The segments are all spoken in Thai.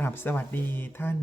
กราบสวัสดีท่าน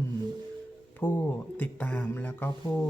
ผู้ติดตามแล้วก็ผู้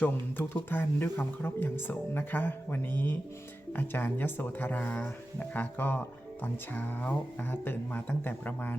ชมทุกๆทท่านด้วยความเคารพอย่างสูงนะคะ วันนี้อาจารย์ยโสธรานะคะก็ตอนเช้านะคะตื่นมาตั้งแต่ประมาณ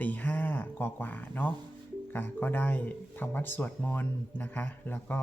ตีห้ากว่าๆเนาะค่ะก็ได้ทำวัดสวดมนต์นะคะ แล้วก็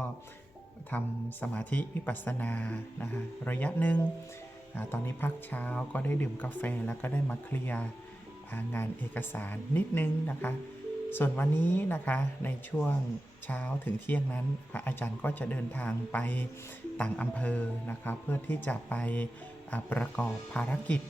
ทำสมาธิวิปัสสนานะคะระยะหนึ่ง ตอนนี้พักเช้าก็ได้ดื่มกาแฟแล้วก็ได้มาเคลียร์งานเอกสารนิดนึงนะคะ ส่วนวันนี้นะคะในช่วงเช้าถึงเที่ยงนั้นพระอาจารย์ก็จะเดินทางไปต่างอำเภอนะคะเพื่อที่จะไปประกอบภารกิจ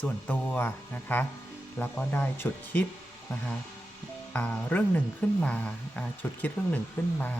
ส่วนตัวนะคะ แล้วก็ได้ฉุดคิดนะคะเรื่องหนึ่งขึ้นมาอ่าฉุดคิดเรื่องหนึ่งขึ้นมา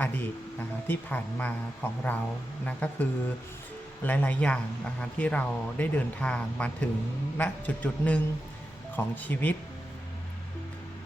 อดีตนะคะที่ผ่านมาของเรานะก็คือ หลาย ๆ อย่างนะคะที่เราได้เดินทางมาถึงณจุดจุดหนึ่งของชีวิต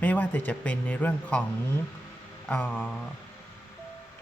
ไม่ว่าแต่จะเป็นในเรื่องของ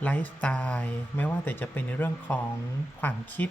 ไลฟ์สไตล์ไม่ว่าแต่จะเป็นในเรื่องของความคิด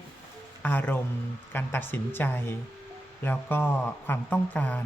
อารมณ์ การตัดสินใจ แล้วก็ความต้องการ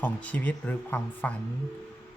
ของชีวิตหรือความฝัน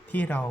ที่เรา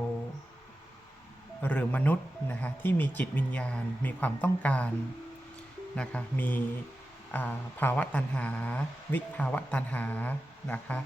หรือมนุษย์นะคะที่มีจิตวิญญาณมีความต้องการ นะคะ มีภาวะตัณหา วิภาวะตัณหานะคะ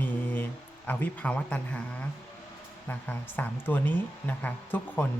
มีอวิภาวะตัณหานะคะสามตัวนี้นะคะทุกคน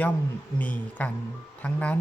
ย่อมมีกันทั้งนั้น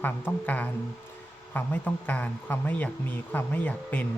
ความต้องการ ความไม่ต้องการ ความไม่อยากมี ความไม่อยากเป็น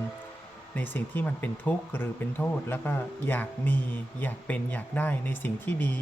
ในสิ่งที่มันเป็นทุกข์หรือเป็นโทษ แล้วก็อยากมีอยากเป็นอยากได้ในสิ่งที่ดี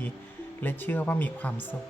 และเชื่อว่ามีความสุข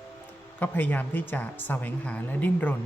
ก็พยายามที่จะแสวงหาและดิ้นรน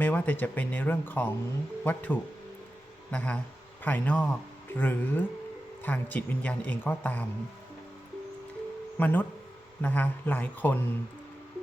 ไม่ว่าแต่จะเป็นในเรื่องของวัตถุนะคะภายนอกหรือทางจิตวิญญาณเองก็ตาม มนุษย์นะคะหลายคน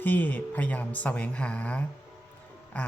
ที่พยายามแสวงหาา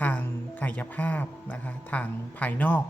ทางกายภาพนะคะทางภายนอก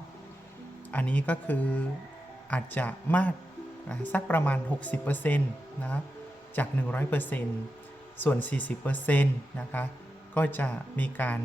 อันนี้ก็คืออาจจะมากนะสักประมาณ 60%นะจาก 100%ส่วน 40%นะคะ ก็จะมีการ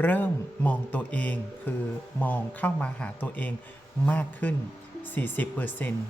เริ่มมองตัวเอง คือมองเข้ามาหาตัวเองมากขึ้น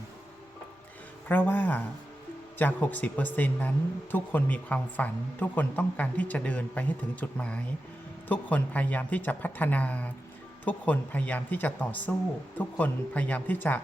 40%เพราะว่าจาก 60%นั้นทุกคนมีความฝัน ทุกคนต้องการที่จะเดินไปให้ถึงจุดหมาย ทุกคนพยายามที่จะพัฒนา ทุกคนพยายามที่จะต่อสู้ ทุกคนพยายามที่จะ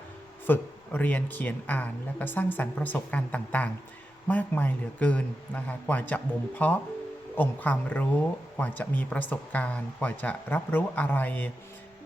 ฝึกเรียนเขียนอ่านแล้วก็สร้างสรรค์ประสบการณ์ต่างๆ มากมายเหลือเกินนะคะกว่าจะบ่มเพาะ องค์ความรู้กว่าจะมีประสบการณ์ กว่าจะรับรู้อะไร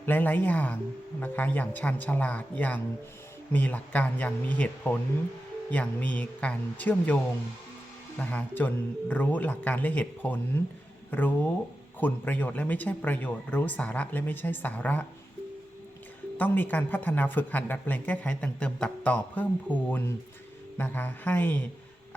หลายๆอย่างนะคะ อย่างชันฉลาดอย่างมีหลักการอย่างมีเหตุผล อย่างมีการเชื่อมโยงนะคะจนรู้หลักการและเหตุผล รู้คุณประโยชน์และไม่ใช่ประโยชน์ รู้สาระและไม่ใช่สาระ ต้องมีการพัฒนาฝึกหัดดัดแปลงแก้ไขแต่งเติมตัดต่อเพิ่มพูนนะคะให้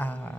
อ่า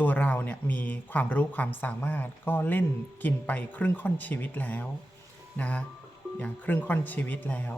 ตัวเราเนี่ยมีความรู้ความสามารถก็เล่นกินไปครึ่งค่อนชีวิตแล้วนะอย่างครึ่งค่อนชีวิตแล้ว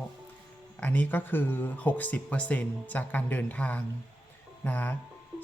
อันนี้ก็คือ 60%จากการเดินทางนะ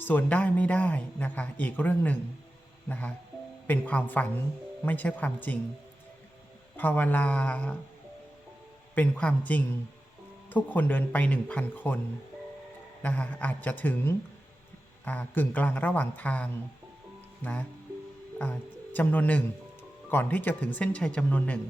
ส่วนได้ไม่ได้นะคะอีกเรื่องหนึ่งนะคะเป็นความฝันไม่ใช่ความจริงพอเวลา เป็นความจริง ทุกคนเดินไป 1,000 คนนะคะอาจจะถึง กึ่งกลางระหว่างทางนะจำนวนหนึ่งก่อนที่จะถึงเส้นชัยจำนวนหนึ่ง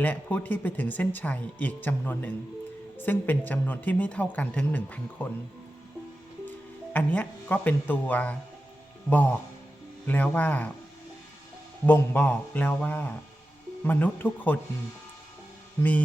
และผู้ที่ไปถึงเส้นชัยอีกจำนวนหนึ่งซึ่งเป็นจำนวนที่ไม่เท่ากันถึง 1,000 คน อันนี้ก็เป็นตัวบอกแล้วว่า บ่งบอกแล้วว่า มนุษย์ทุกคน มี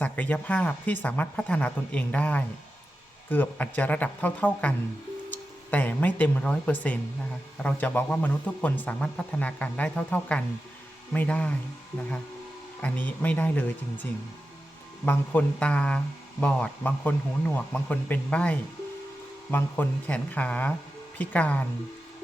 ศักยภาพที่สามารถพัฒนาตนเองได้ กือบอาจจะระดับเท่า ๆกัน แต่ไม่เต็มร้อยเปอร์เซ็นต์นะคะเราจะบอกว่ามนุษย์ทุกคนสามารถพัฒนาการได้เท่า ๆกันไม่ได้นะคะอันนี้ไม่ได้เลยจริงๆ บางคนตาบอด บางคนหูหนวก บางคนเป็นใบ้ บางคนแขนขาพิการ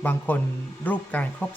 บางคนรูปกายครบ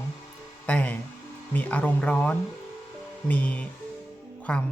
32แต่มีอารมณ์ร้อน มีความ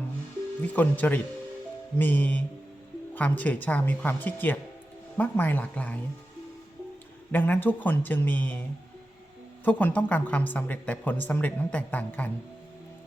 วิกลจริต มี ความเฉื่อยชา มีความขี้เกียจมากมายหลากหลาย ดังนั้นทุกคนจึงมี ทุกคนต้องการความสำเร็จแต่ผลสำเร็จนั้นแตกต่างกัน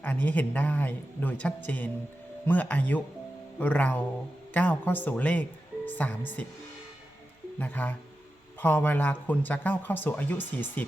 อันนี้เห็นได้โดยชัดเจนเมื่ออายุเราก้าวเข้าสู่เลข 30 นะคะ พอเวลาคุณจะก้าวเข้าสู่อายุ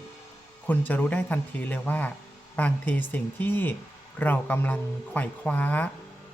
40 คุณจะรู้ได้ทันทีเลยว่า บางทีสิ่งที่เรากำลังไขว่คว้า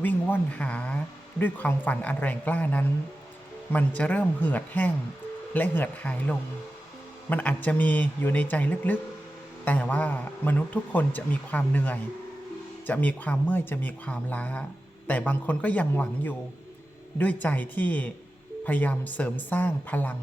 วิ่งว่อนหา ด้วยความฝันอันแรงกล้านั้น มันจะเริ่มเหือดแห้งและเหือดหายลง มันอาจจะมีอยู่ในใจลึกๆ แต่ว่ามนุษย์ทุกคนจะมีความเหนื่อย จะมีความเมื่อยจะมีความล้า แต่บางคนก็ยังหวังอยู่ ด้วยใจที่พยายามเสริมสร้างพลัง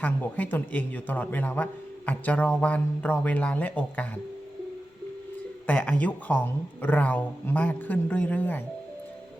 ทางบวกให้ตนเองอยู่ตลอดเวลาว่า อาจจะรอวันรอเวลาและโอกาส แต่อายุของเรามากขึ้นเรื่อยๆ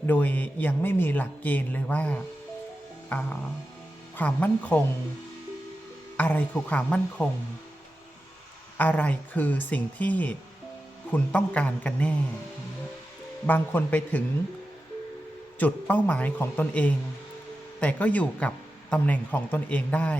โดยยังไม่มีหลักเกณฑ์เลยว่าความมั่นคง อะไรคือความมั่นคง อะไรคือสิ่งที่คุณต้องการกันแน่ บางคนไปถึงจุดเป้าหมายของตนเอง แต่ก็อยู่กับตำแหน่งของตนเองได้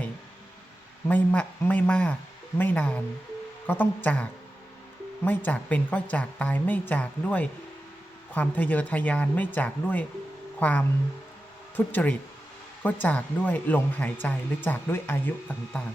ไม่มไม่มาก ไม่นาน ก็ต้องจาก ไม่จากเป็นก็จากตายไม่จากด้วย ความทะเยอทะยานไม่จากด้วยความทุจริต ก็จากด้วยลมหายใจหรือจากด้วยอายุต่าง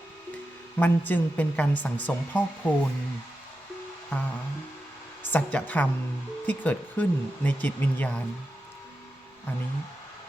ๆ มันจึงเป็นการสั่งสมพ่อกพูนสัจธรรมที่เกิดขึ้นในจิตวิญญาณ อันนี้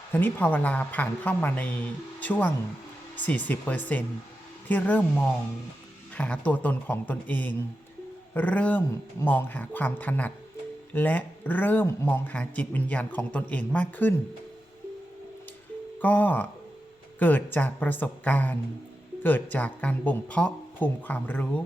ทีนี้พอเวลาผ่านเข้ามาในช่วง 40%ที่เริ่มมองหาตัวตนของตนเอง เริ่มมองหาความถนัด และเริ่มมองหาจิตวิญญาณของตนเองมากขึ้น ก็เกิดจากประสบการณ์ เกิดจากการบ่มเพาะภูมิความรู้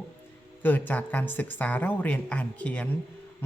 เกิดจากการศึกษาเล่าเรียนอ่านเขียน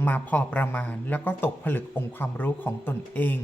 มาพอประมาณแล้วก็ตกผลึกองค์ความรู้ของตนเอง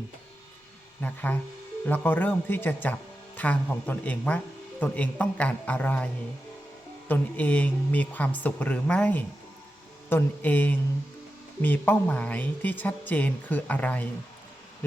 นะคะ แล้วก็เริ่มที่จะจับทางของตนเองว่า ตนเองต้องการอะไร ตนเองมีความสุขหรือไม่ ตนเอง มีเป้าหมายที่ชัดเจนคืออะไร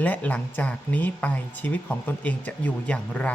และหลังจากนี้ไปชีวิตของตนเองจะอยู่อย่างไร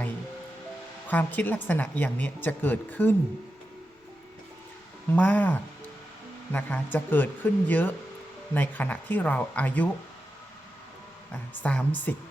ความคิดลักษณะอย่างนี้จะเกิดขึ้น มากนะคะจะเกิดขึ้นเยอะในขณะที่เราอายุ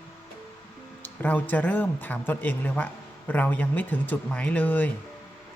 30 เราจะเริ่มถามตนเองเลยว่า เรายังไม่ถึงจุดหมายเลย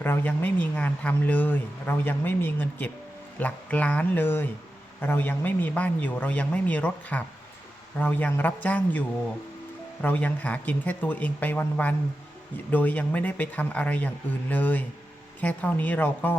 เรายังไม่มีงานทำเลย เรายังไม่มีเงินเก็บหลักล้านเลย เรายังไม่มีบ้านอยู่ เรายังไม่มีรถขับ เรายังรับจ้างอยู่ เรายังหากินแค่ตัวเองไปวันๆ โดยยังไม่ได้ไปทำอะไรอย่างอื่นเลย แค่เท่านี้เราก็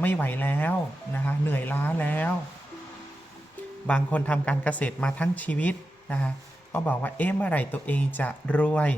ไม่ไหวแล้วนะคะเหนื่อยล้าแล้ว บางคนทำการเกษตรมาทั้งชีวิตนะคะก็บอกว่าเอ๊ะเมื่อไหร่ตัวเองจะรวย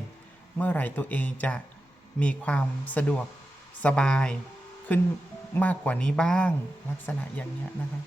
เมื่อไหร่ตัวเองจะมีความสะดวกสบายขึ้นมากกว่านี้บ้างลักษณะอย่างเนี้ยนะคะ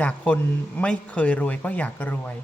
จากคนไม่เคยรวยก็อยากรวย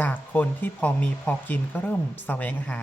จากคนที่พอมีพอกินก็เริ่มแสวงหา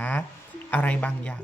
อะไรบางอย่าง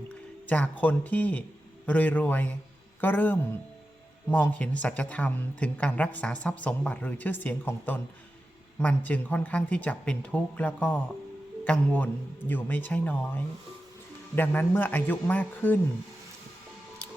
จากคนที่รวยๆก็เริ่มมองเห็นสัจธรรมถึงการรักษาทรัพย์สมบัติหรือชื่อเสียงของตน มันจึงค่อนข้างที่จะเป็นทุกข์แล้วก็กังวลอยู่ไม่ใช่น้อย ดังนั้นเมื่ออายุมากขึ้น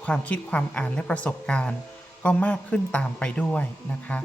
ความคิดความอ่านและประสบการณ์ก็มากขึ้นตามไปด้วยนะคะ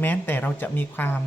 แม้แต่เราจะมีความ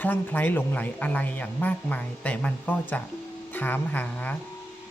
คลั่งไคล้หลงไหลอะไรอย่างมากมาย แต่มันก็จะถามหา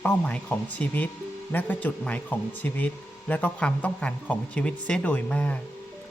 เป้าหมายของชีวิต และก็จุดหมายของชีวิต และก็ความต้องการของชีวิตเสียโดยมาก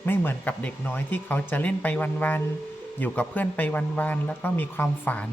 ไม่เหมือนกับเด็กน้อยที่เขาจะเล่นไปวันๆอยู่กับเพื่อนไปวันๆแล้วก็มีความฝัน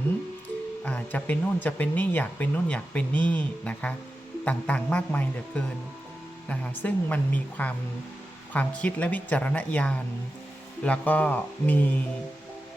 จะเป็นนู่นจะเป็นนี่อยากเป็นนู่นอยากเป็นนี่นะคะต่างๆมากมายเหลือเกินนะคะซึ่งมันมีความความคิดและวิจารณญาณ แล้วก็มี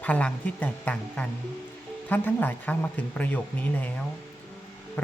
พลังที่แตกต่างกัน ท่านทั้งหลายคะมาถึงประโยคนี้แล้ว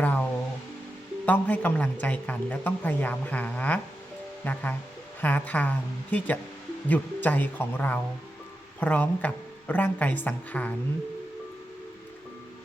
เราต้องให้กำลังใจกันและต้องพยายามหานะคะ หาทางที่จะหยุดใจของเรา พร้อมกับร่างกายสังขาร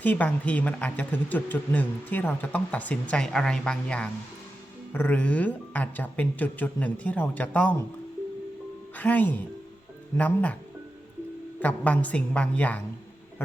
ที่บางทีมันอาจจะถึงจุดจุดหนึ่งที่เราจะต้องตัดสินใจอะไรบางอย่าง หรืออาจจะเป็นจุดจุดหนึ่งที่เราจะต้องให้ น้ำหนักกับบางสิ่งบางอย่าง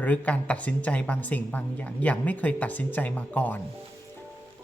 หรือการตัดสินใจบางสิ่งบางอย่างอย่างไม่เคยตัดสินใจมาก่อน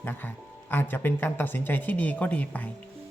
นะคะอาจจะเป็นการตัดสินใจที่ดีก็ดีไป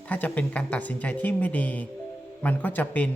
ถ้าจะเป็นการตัดสินใจที่ไม่ดี มันก็จะเป็น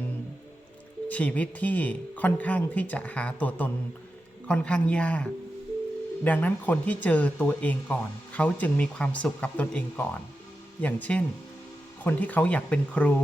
ชีวิตที่ค่อนข้างที่จะหาตัวตนค่อนข้างยาก ดังนั้นคนที่เจอตัวเองก่อน เขาจึงมีความสุขกับตนเองก่อน อย่างเช่น คนที่เขาอยากเป็นครู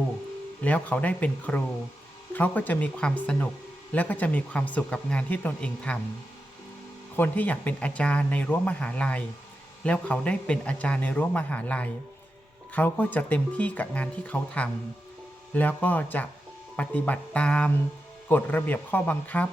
แล้วเขาได้เป็นครู เขาก็จะมีความสนุกแล้วก็จะมีความสุขกับงานที่ตนเองทำคนที่อยากเป็นอาจารย์ในรั้วมหาลัย แล้วเขาได้เป็นอาจารย์ในรั้วมหาลัย เขาก็จะเต็มที่กับงานที่เขาทำแล้วก็จะปฏิบัติตามกฎระเบียบข้อบังคับ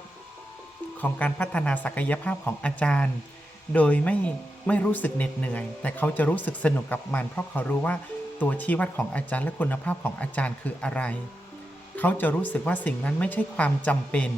ของการพัฒนาศักยภาพของอาจารย์ โดยไม่ไม่รู้สึกเหน็ดเหนื่อย แต่เขาจะรู้สึกสนุกกับมัน เพราะเขารู้ว่าตัวชี้วัดของอาจารย์และคุณภาพของอาจารย์คืออะไร เขาจะรู้สึกว่าสิ่งนั้นไม่ใช่ความจำเป็น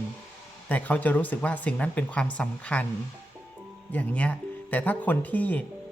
แต่เขาจะรู้สึกว่าสิ่งนั้นเป็นความสำคัญ อย่างเงี้ยแต่ถ้าคนที่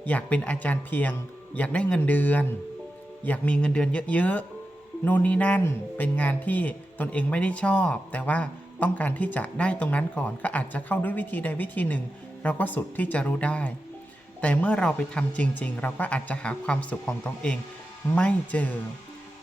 อยากเป็นอาจารย์เพียง อยากได้เงินเดือน อยากมีเงินเดือนเยอะๆโน่นนี่นั่นเป็นงานที่ตนเองไม่ได้ชอบ แต่ว่าต้องการที่จะได้ตรงนั้นก่อน ก็อาจจะเข้าด้วยวิธีใดวิธีหนึ่ง เราก็สุดที่จะรู้ได้ แต่เมื่อเราไปทำจริง ๆ เราก็อาจจะหาความสุขของตนเองไม่เจอ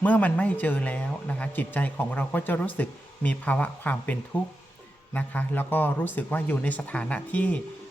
เมื่อมันไม่เจอแล้วนะคะจิตใจของเราก็จะรู้สึกมีภาวะความเป็นทุกข์นะคะแล้วก็รู้สึกว่าอยู่ในสถานะที่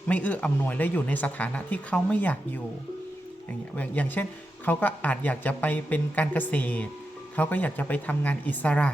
ไม่เอื้ออำนวยและอยู่ในสถานะที่เขาไม่อยากอยู่ อย่างเงี้ยอย่างเช่นเขาก็อาจอยากจะไปเป็นการเกษตร เขาก็อยากจะไปทำงานอิสระ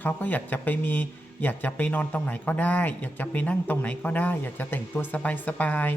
เขาก็อยากจะไปมีอยากจะไปนอนตรงไหนก็ได้ อยากจะไปนั่งตรงไหนก็ได้ อยากจะแต่งตัวสบาย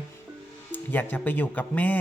ๆอยากจะไปอยู่กับแม่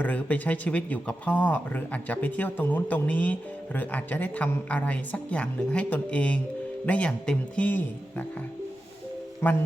หรือไปใช้ชีวิตอยู่กับพ่อ หรืออาจจะไปเที่ยวตรงนู้นตรงนี้ หรืออาจจะได้ทำอะไรสักอย่างหนึ่งให้ตนเอง ได้อย่างเต็มที่นะคะมัน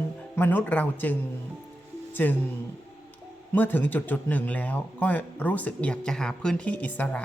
มนุษย์เราจึงจึงเมื่อถึงจุดจุดหนึ่งแล้ว ก็รู้สึกอยากจะหาพื้นที่อิสระ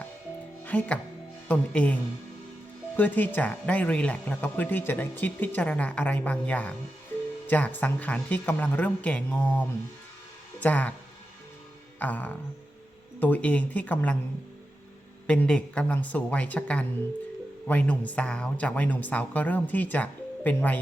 ให้กับตนเอง เพื่อที่จะได้รีแลกซ์แล้วก็เพื่อที่จะได้คิดพิจารณาอะไรบางอย่าง จากสังขารที่กำลังเริ่มแก่งอม จากอ่า ตัวเองที่กำลังเป็นเด็กกำลังสู่วัยชะกัน วัยหนุ่มสาว จากวัยหนุ่มสาวก็เริ่มที่จะเป็นวัย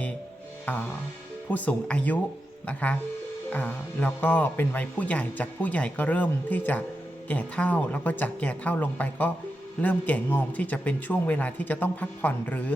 ผู้สูงอายุนะคะแล้วก็เป็นวัยผู้ใหญ่จากผู้ใหญ่ก็เริ่มที่จะแก่เท่าแล้วก็จากแก่เท่าลงไปก็เริ่มแก่งอมที่จะเป็นช่วงเวลาที่จะต้องพักผ่อนหรือ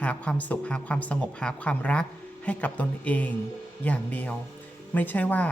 หาความสุขหาความสงบหาความรักให้กับตนเองอย่างเดียว ไม่ใช่ว่า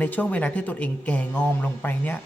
ในช่วงเวลาที่ตนเองแก่งอมลงไปเนี่ย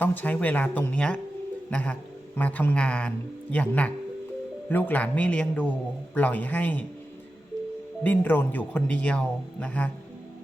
ต้องใช้เวลาตรงเนี้ยนะคะมาทำงานอย่างหนัก ลูกหลานไม่เลี้ยงดูปล่อยให้ดิ้นรนอยู่คนเดียวนะคะ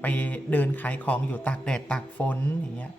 ไปเดินขายของอยู่ตากแดดตากฝนอย่างเงี้ย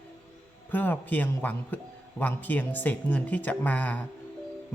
เพื่อเพียงหวังเพื่อหวังเพียงเศษเงินที่จะมา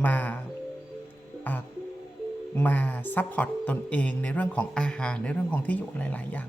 มาอ่ามาซัพพอร์ตตนเองในเรื่องของอาหารในเรื่องของที่อยู่หลาย ๆ อย่าง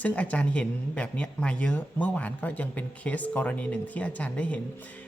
ซึ่งอาจารย์เห็นแบบนี้มาเยอะเมื่อวานก็ยังเป็นเคสกรณีหนึ่งที่อาจารย์ได้เห็น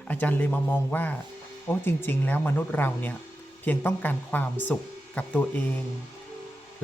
อาจารย์เลยมามองว่า โอ้จริง ๆ แล้วมนุษย์เราเนี่ยเพียงต้องการความสุขกับตัวเอง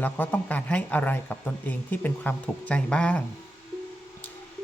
แล้วก็ต้องการให้อะไรกับตนเองที่เป็นความถูกใจบ้าง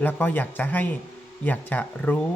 แล้วก็อยากจะให้อยากจะรู้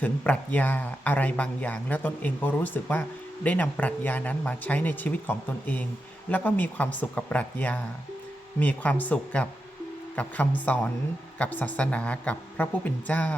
ถึงปรัชญาอะไรบางอย่าง แล้วตนเองก็รู้สึกว่าได้นำปรัชญานั้นมาใช้ในชีวิตของตนเอง แล้วก็มีความสุขกับปรัชญา มีความสุขกับ กับคำสอนกับศาสนากับพระผู้เป็นเจ้า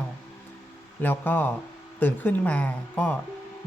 แล้วก็ตื่นขึ้นมาก็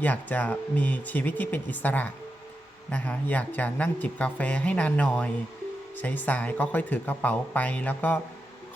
อยากจะมีชีวิตที่เป็นอิสระนะคะอยากจะนั่งจิบกาแฟให้นานหน่อยสายๆก็ค่อยถือกระเป๋าไป แล้วก็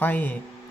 ค่อย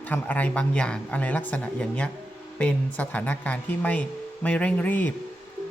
ทำอะไรบางอย่างอะไรลักษณะอย่างเงี้ยเป็นสถานการณ์ที่ไม่ไม่เร่งรีบ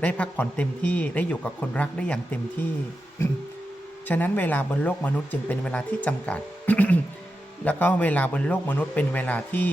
ได้พักผ่อนเต็มที่ได้อยู่กับคนรักได้อย่างเต็มที่ ฉะนั้นเวลาบนโลกมนุษย์จึงเป็นเวลาที่จำกัด แล้วก็เวลาบนโลกมนุษย์เป็นเวลาที่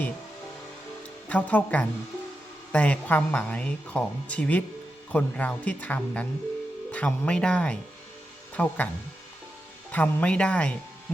เท่าเท่ากัน แต่ความหมายของชีวิตคนเราที่ทำนั้นทำไม่ได้เท่ากันทำไม่ได้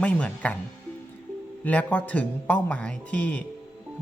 ไม่เหมือนกัน แล้วก็ถึงเป้าหมายที่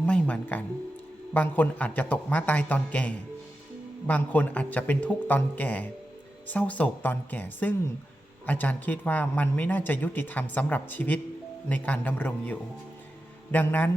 ไม่เหมือนกัน บางคนอาจจะตกมาตายตอนแก่ บางคนอาจจะเป็นทุกข์ตอนแก่ เศร้าโศกตอนแก่ซึ่งอาจารย์คิดว่ามันไม่น่าจะยุติธรรมสำหรับชีวิต ในการดำรงอยู่ ดังนั้น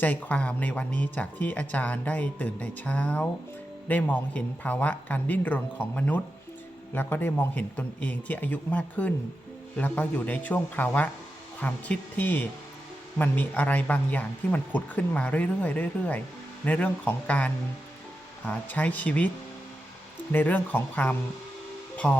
ใจความในวันนี้จากที่อาจารย์ได้ตื่นแต่เช้า ได้มองเห็นภาวะการดิ้นรนของมนุษย์ แล้วก็ได้มองเห็นตนเองที่อายุมากขึ้น แล้วก็อยู่ในช่วงภาวะความคิดที่มันมีอะไรบางอย่างที่มันผุดขึ้นมาเรื่อยๆเรื่อยๆ ในเรื่องของการใช้ชีวิต ในเรื่องของความพอ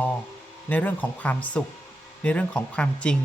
ในเรื่องของความสุข ในเรื่องของความจริง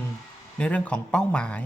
ในเรื่องของเป้าหมาย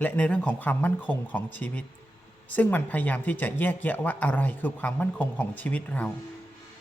และในเรื่องของความมั่นคงของชีวิต ซึ่งมันพยายามที่จะแยกแยะว่าอะไรคือความมั่นคงของชีวิตเรา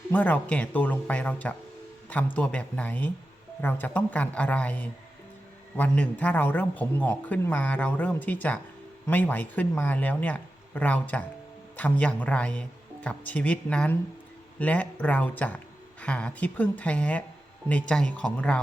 เมื่อเราแก่ตัวลงไปเราจะทำตัวแบบไหน เราจะต้องการอะไร วันหนึ่งถ้าเราเริ่มผมหงอกขึ้นมา เราเริ่มที่จะไม่ไหวขึ้นมาแล้วเนี่ยเราจะทำอย่างไรกับชีวิตนั้น และเราจะหาที่พึ่งแท้ในใจของเรา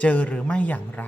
เจอหรือไม่อย่างไร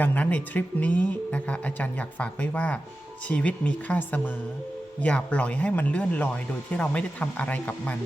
ดังนั้นในทริปนี้นะคะอาจารย์อยากฝากไว้ว่า ชีวิตมีค่าเสมอ อย่าปล่อยให้มันเลื่อนลอย โดยที่เราไม่ได้ทำอะไรกับมัน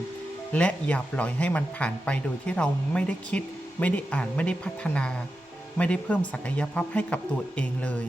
และอย่าปล่อยให้มันผ่านไปโดยที่เราไม่ได้คิด ไม่ได้อ่านไม่ได้พัฒนา ไม่ได้เพิ่มศักยภาพให้กับตัวเองเลย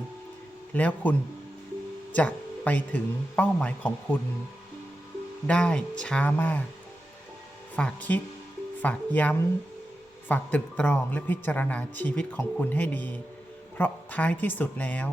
แล้วคุณจะไปถึงเป้าหมายของคุณ ได้ช้ามาก ฝากคิด ฝากย้ำฝากตรึกตรองและพิจารณาชีวิตของคุณให้ดี เพราะท้ายที่สุดแล้ว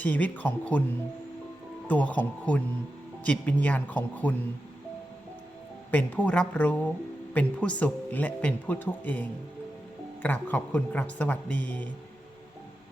ชีวิตของคุณ ตัวของคุณ จิตวิญญาณของคุณ เป็นผู้รับรู้ เป็นผู้สุขและเป็นผู้ทุกข์เอง กราบขอบคุณกราบสวัสดี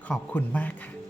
ขอบคุณมากค่ะ